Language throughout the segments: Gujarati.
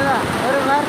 வருதா வருவார்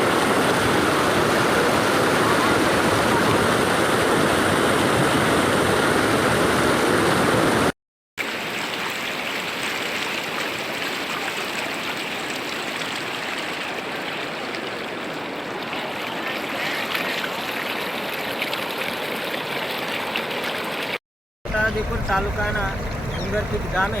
છોટાઉદેપુર તાલુકાના ડુંગરપીઠ ગામે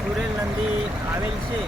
સુરેલ નંદી આવેલ છે.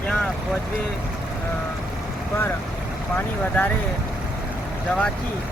ત્યાં અ, પર પાણી વધારે જવાથી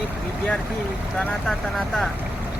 એક વિદ્યાર્થી તનાતા તનાતા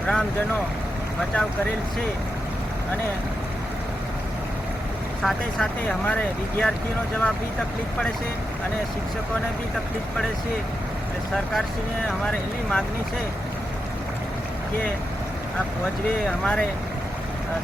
ગ્રામજનો બચાવ કરેલ છે અને સાથે સાથે અમારે વિદ્યાર્થીઓનો જવાબ બી તકલીફ પડે છે અને શિક્ષકોને બી તકલીફ પડે છે. સરકારશ્રીને અમારે એટલી માગણી છે કે આ પહોંચવે અમારે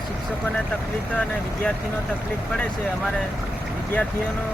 શિક્ષકોને તકલીફ અને વિદ્યાર્થીનો તકલીફ પડે છે, અમારે વિદ્યાર્થીઓનું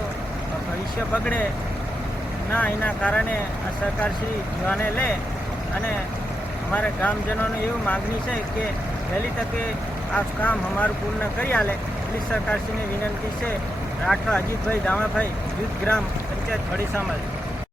ભવિષ્ય બગડે ના એના કારણે આ સરકારશ્રી ધ્યાને લે અને અમારે ગામજનોને એવું માગણી છે કે વહેલી તકે આ કામ અમારું પૂર્ણ કરી આલે એટલી સરકારશ્રીને વિનંતી છે, રાઠવા અજીતભાઈ, દામાભાઈ, યુદ્ધ ગ્રામ પંચાયત થોડી સામલ